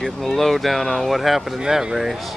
getting the lowdown on what happened in that race.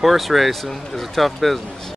Horse racing is a tough business.